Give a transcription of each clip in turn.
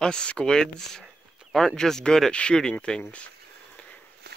us squids aren't just good at shooting things.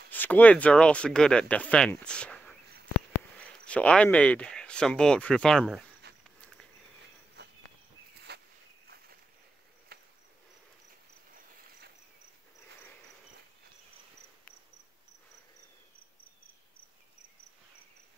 Squids are also good at defense. So I made some bulletproof armor.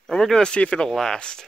And we're gonna see if it'll last.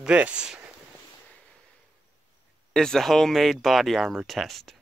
This is the homemade body armor test.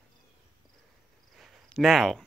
Now,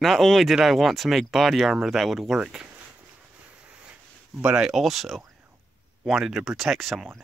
not only did I want to make body armor that would work, but I also wanted to protect someone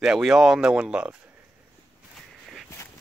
that we all know and love.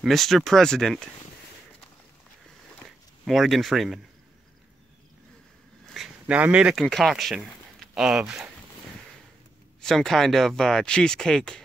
Mr. President Morgan Freeman. Now, I made a concoction of some kind of uh, cheesecake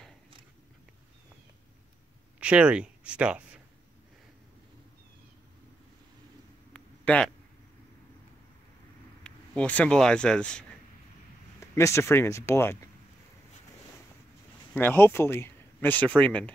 cherry stuff. That will symbolize as Mr. Freeman's blood. Now, hopefully, Mr. Freeman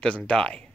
doesn't die.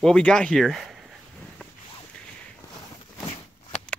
What we got here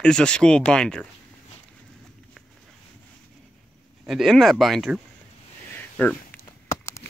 is a school binder. And in that binder, or,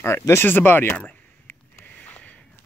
all right, this is the body armor.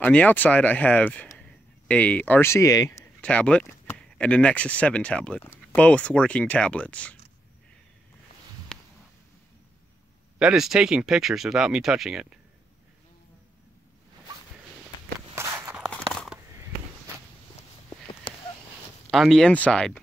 On the outside, I have a RCA tablet and a Nexus 7 tablet, both working tablets. That is taking pictures without me touching it. On the inside,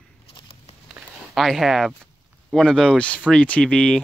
I have one of those free TV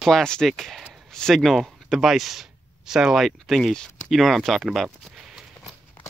plastic signal device satellite thingies. You know what I'm talking about.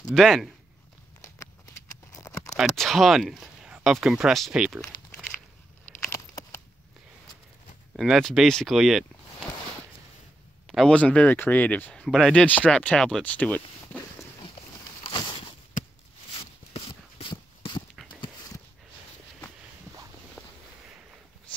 Then, a ton of compressed paper. And that's basically it. I wasn't very creative, but I did strap tablets to it.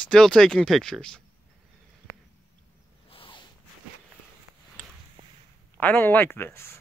Still taking pictures. I don't like this.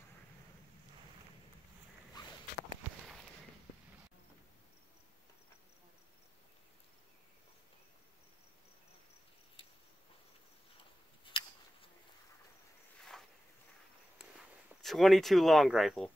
Twenty-two long rifle.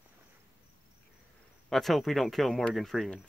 Let's hope we don't kill Morgan Freeman.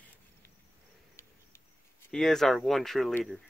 He is our one true leader.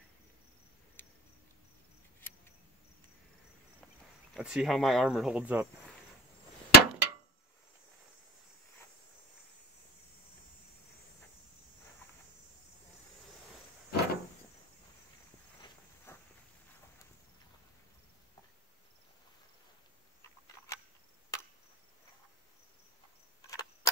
Let's see how my armor holds up.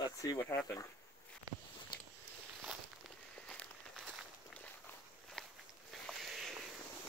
Let's see what happened.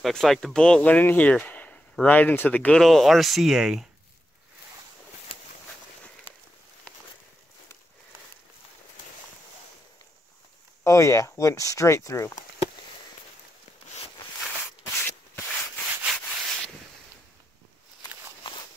Looks like the bullet went in here, right into the good old RCA. Oh yeah, went straight through.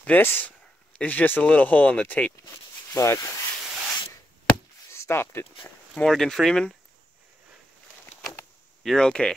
This is just a little hole in the tape, but stopped it. Morgan Freeman, you're okay.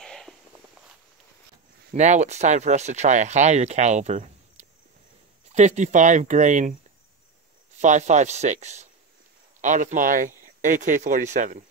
Now it's time for us to try a higher caliber. 55 grain 556 out of my AK-47.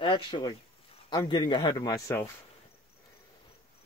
Actually, I'm getting ahead of myself.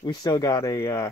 We still got a uh,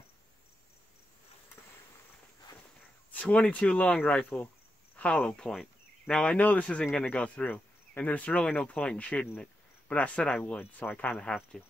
22 long rifle hollow point. Now I know this isn't going to go through, and there's really no point in shooting it, but I said I would, so I kind of have to.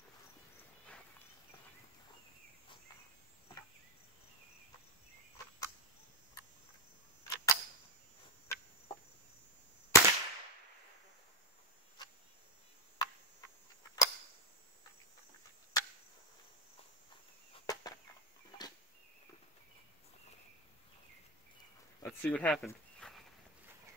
See what happened.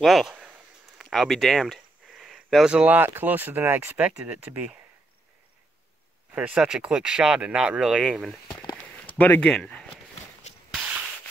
Well, I'll be damned. That was a lot closer than I expected it to be. For such a quick shot and not really aiming. But again,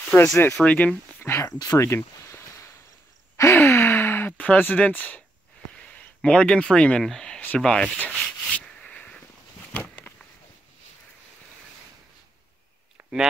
President Freegan, Freegan, President Morgan Freeman survived.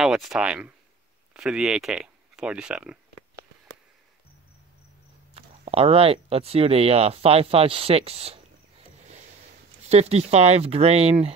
Now it's time for the AK 47. All right, let's see what a uh, 5.56 55 grain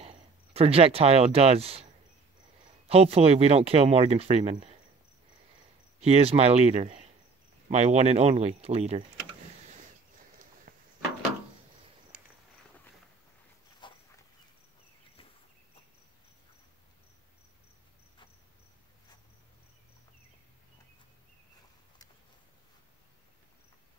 projectile does. Hopefully we don't kill Morgan Freeman. He is my leader. My one and only leader.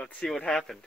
Let's see what happened.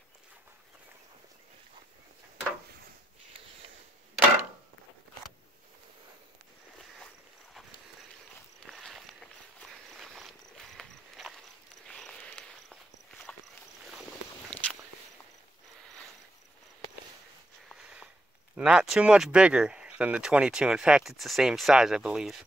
Not too much bigger than the 22. In fact, it's the same size, I believe.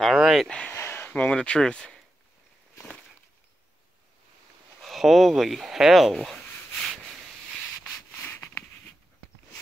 All right, moment of truth. Holy hell.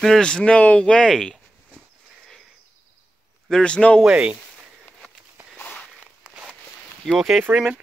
There's no way. There's no way. You okay, Freeman?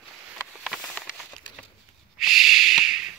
Shh.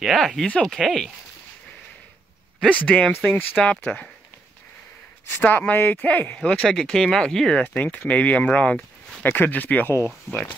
Yeah, he's okay. This damn thing stopped a stop my AK. It looks like it came out here, I think. Maybe I'm wrong. That could just be a hole, but...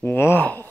Whoa.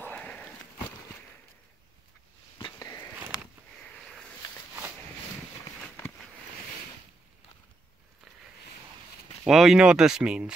Well, you know what this means.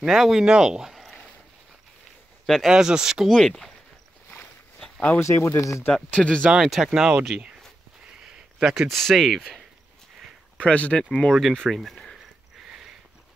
Now we know that as a squid, I was able to, to design technology that could save President Morgan Freeman.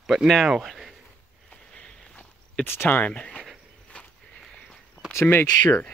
But now, it's time to make sure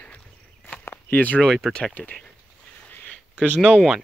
he is really protected. Because no one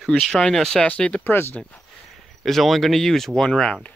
who is trying to assassinate the president is only going to use one round.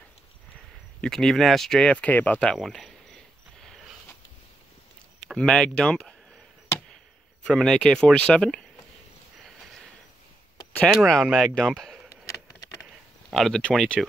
You can even ask JFK about that one. Mag dump from an AK 47. 10 round mag dump out of the 22.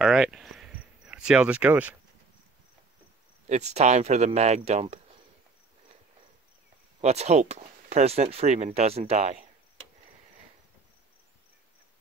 All right, let's see how this goes. It's time for the mag dump. Let's hope President Freeman doesn't die.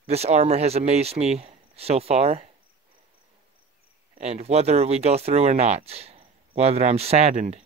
This armor has amazed me so far. And whether we go through or not, whether I'm saddened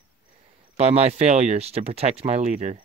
by my failures to protect my leader,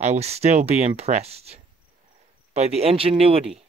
I will still be impressed by the ingenuity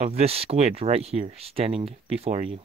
of this squid right here standing before you.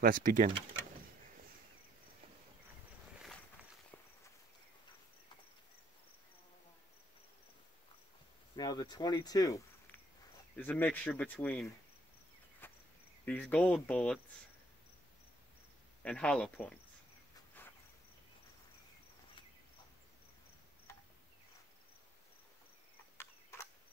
Let's begin. Now the 22 is a mixture between these gold bullets and hollow points.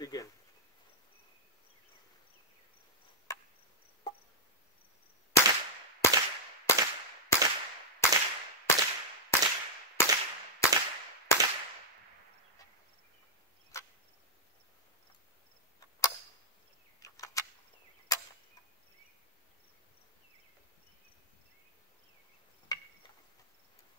Let us begin.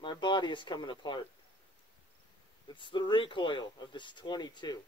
My body is coming apart. It's the recoil of this 22.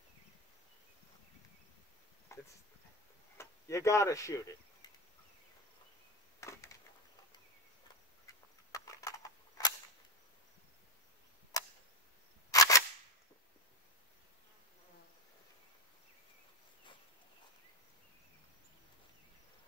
It's you gotta shoot it.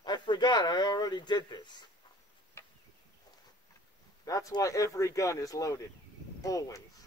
I forgot I already did this. That's why every gun is loaded. Always.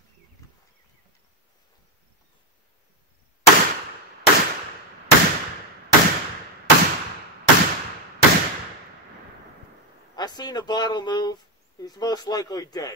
I seen a bottle move. He's most likely dead.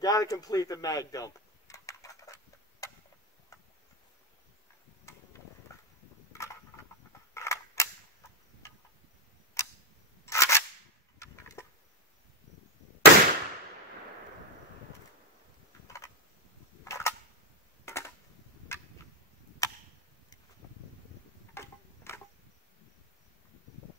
Gotta complete the mag dump.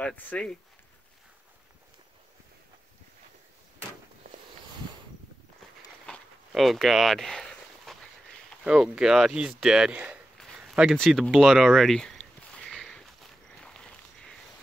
Let's see. Oh god. Oh god, he's dead. I can see the blood already.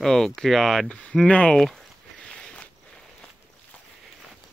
Oh god. No.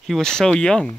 He was so young.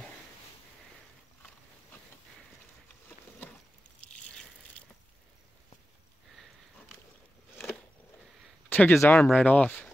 Took his arm right off.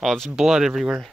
Oh, there's blood everywhere.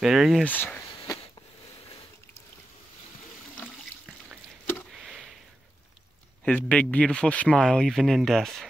There he is. His big, beautiful smile, even in death.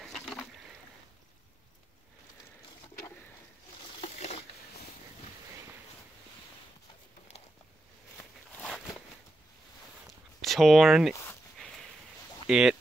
Torn it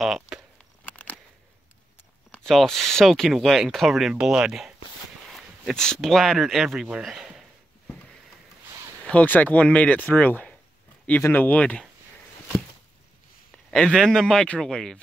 up. It's all soaking wet and covered in blood. It's splattered everywhere. Looks like one made it through. Even the wood. And then the microwave.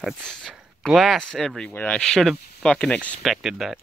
That's glass everywhere. I should have fucking expected that.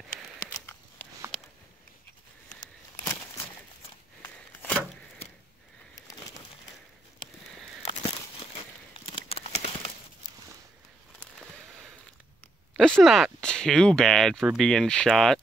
That's not too bad for being shot.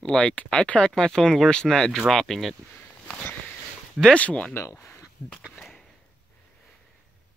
Like, I cracked my phone worse than that dropping it. This one, though.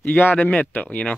You gotta admit, though, you know.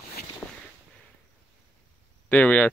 There we are.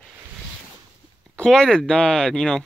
Quite a, uh, you know,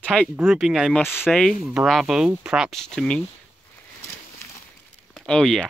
tight grouping, I must say. Bravo. Props to me. Oh, yeah.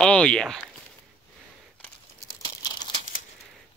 Oh, yeah.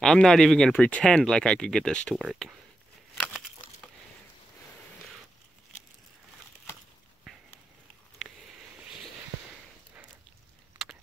I'm not even going to pretend like I could get this to work.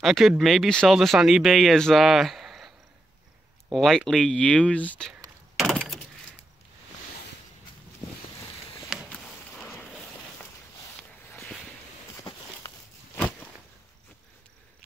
I could maybe sell this on eBay as uh, lightly used.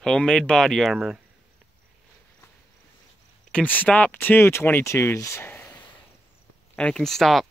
Homemade body armor. Can stop two 22s. And it can stop,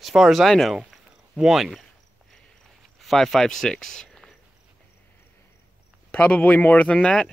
as far as I know, one 556. Probably more than that.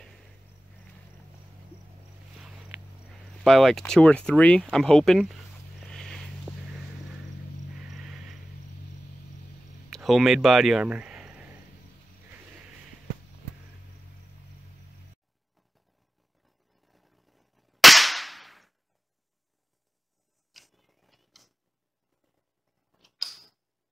By like two or three, I'm hoping. Homemade body armor.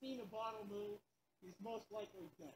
Seen a bottle move, he's most likely dead.